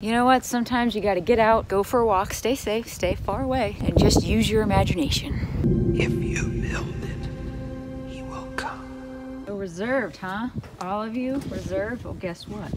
You know what? Sometimes you gotta get out, go for a walk, stay safe, stay far away, and just use your imagination. If you build it, he will come. Oh, reserved, huh? All of you reserved? Well, guess what?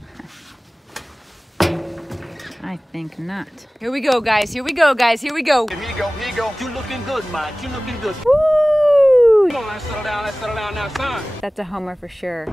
I think not. Here we go, guys. Here we go, guys. Here we go. Here you go, here you go. You looking good, man. You looking good. Woo! Come on, let's settle down, let's settle down now, son. That's a homer for sure.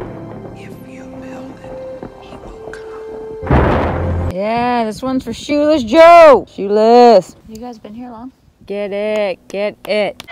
Yeah, this one's for Shoeless Joe. Shoeless. You guys been here long? Get it. Get it.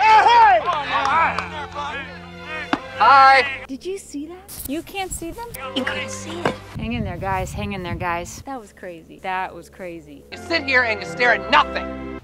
Hi. Did you see that? You can't see them? You couldn't see it. Hang in there, guys. Hang in there, guys. That was crazy. That was crazy. You sit here and you stare at nothing.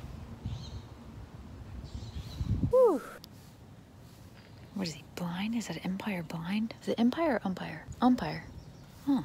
Whew. What is he, blind? Is that Empire blind? Is it Empire or umpire? Umpire. Huh.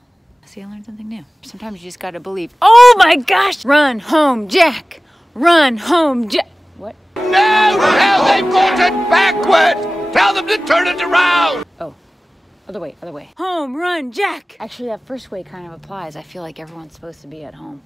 See, I learned something new. Sometimes you just gotta believe. Oh my gosh! Run home, Jack! Run home, Jack! What? No, hell, they've got it backward. Tell them to turn it around. Oh. Other way, other way. Home, run, Jack! Actually, that first way kind of applies. I feel like everyone's supposed to be at home.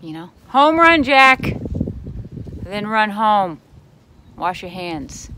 You know? Home run, Jack! Then run home. Wash your hands.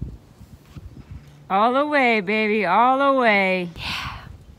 All the way, baby, all the way. Yeah.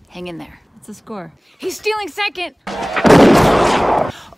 Hang in there. What's the score? He's stealing second!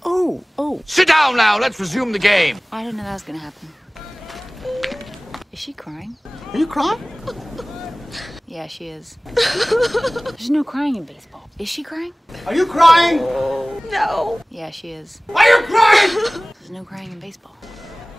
Oh, oh. Sit down now. Let's resume the game. I didn't know that was gonna happen. Is she crying? Are you crying? Yeah, she is. There's no crying in baseball. Is she crying? Are you crying? No. Yeah, she is. Why are you crying? There's no crying in baseball.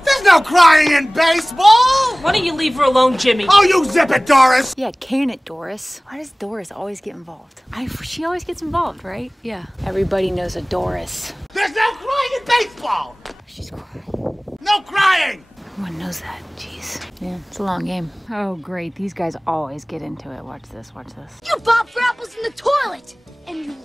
There's no crying in baseball. Why don't you leave her alone, Jimmy? Oh, you zip it, Doris. Yeah, can it, Doris. Why does Doris always get involved? I, she always gets involved, right? Yeah. Everybody knows a Doris. There's no crying in baseball. She's crying. No crying. Everyone knows that. Jeez. Yeah, it's a long game. Oh, great. These guys always get into it. Watch this. Watch this. You pop for apples in the toilet, and you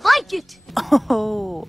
like it. Oh.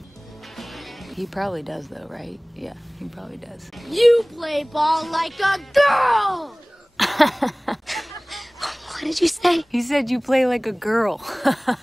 He probably does, though, right? Yeah, he probably does. You play ball like a girl. what did you say? He said you play like a girl.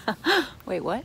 Wait, what?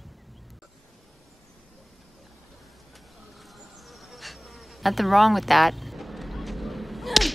Nothing wrong with that.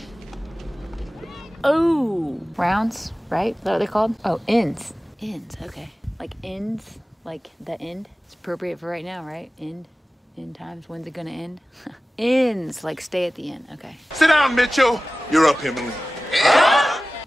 Oh, rounds, right? Is that what they're called? Oh, ends. Ends, okay. Like ends, like the end. It's appropriate for right now, right? End, end times. When's it gonna end? ends, like stay at the end. Okay. Sit down, Mitchell. You're up, Emily.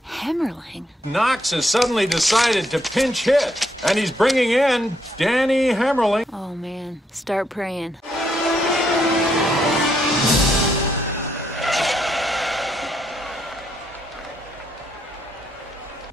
Hemmerling. Knox has suddenly decided to pinch hit, and he's bringing in Danny Hemmerling. Oh man, start praying.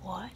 What?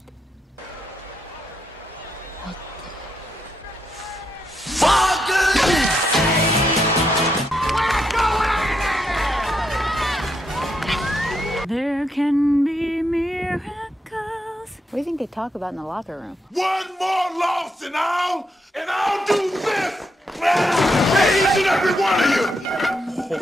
There can be miracles. What do you think they talk about in the locker room? One more loss and I'll, and I'll do this. Hey, each and every one of you.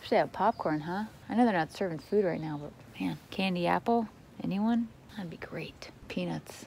Should they have popcorn, huh? I know they're not serving food right now, but man, candy apple? Anyone? That'd be great. Peanuts.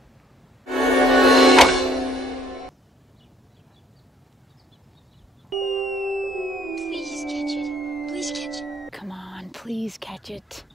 Please catch it.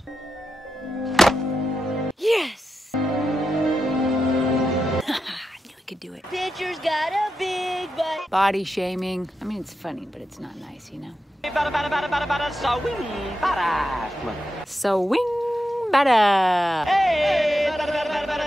Yes! I knew we could do it. Pitcher's got a big butt. Body shaming. I mean, it's funny, but it's not nice, you know? Bada, bada, bada, bada, bada, so wing, bada. So wing bada. Hey,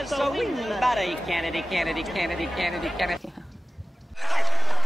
so wing, bada. Kennedy, Kennedy, Kennedy, Kennedy, Kennedy. I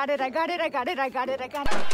got it, I got it, I got it, I got it, I got it.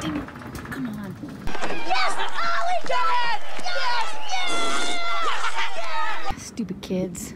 Dang it. Come on. Yes! Oh, we did it! Yes! Yes! Yes! Stupid kids.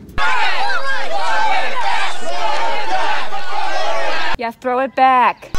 Yeah, throw it back.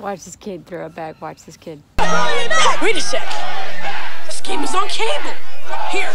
Watch this kid throw it back. Watch this kid. Wait a sec. This game is on cable. Here.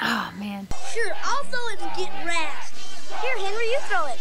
Oh, man. Sure, I'll throw it and get razzed. Here, Henry, you throw it.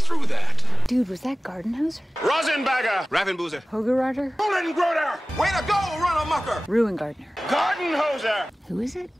Through that. Dude, was that Gardenhose? Rosenberger. Ravenboozer. Hogerarter? Bullengroder. Way to go, run amucker. Ruin Gardner. Gardenhoser. Who is it?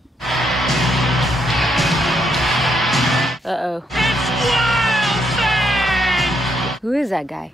Uh-oh. it's wild Who is that guy?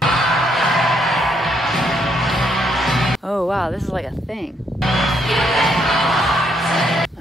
Oh, wow, this is like a thing.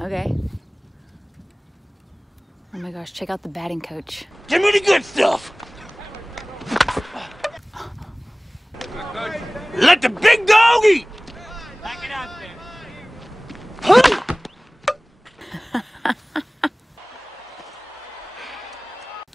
Okay. Oh my gosh, check out the batting coach. Give me the good stuff. Let the big dog eat.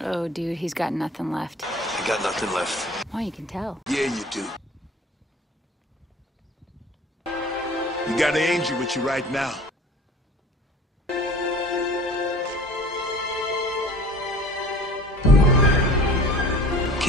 Oh, dude, he's got nothing left. I got nothing left. Oh, you can tell. Yeah, you do. You got an angel with you right now.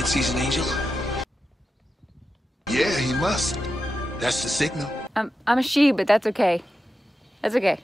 Kid sees an angel? Yeah, he must. That's the signal. I'm, I'm a she, but that's okay. That's okay.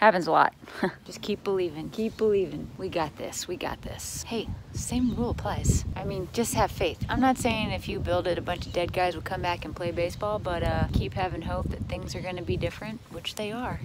Happens a lot. Just keep believing, keep believing. We got this, we got this. Hey, same rule applies. I mean, just have faith. I'm not saying if you build it, a bunch of dead guys will come back and play baseball, but uh, keep having hope that things are gonna be different, which they are.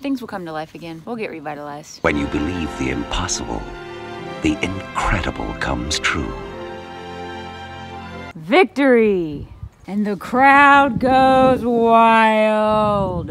Things will come to life again. We'll get revitalized. When you believe the impossible, the incredible comes true. Victory! And the crowd goes wild.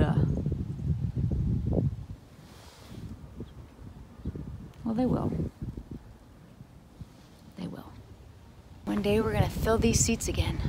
Well, they will. They will. One day we're gonna fill these seats again.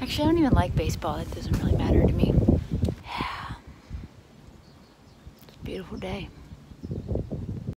Actually, I don't even like baseball. It doesn't really matter to me. Yeah. It's a beautiful day.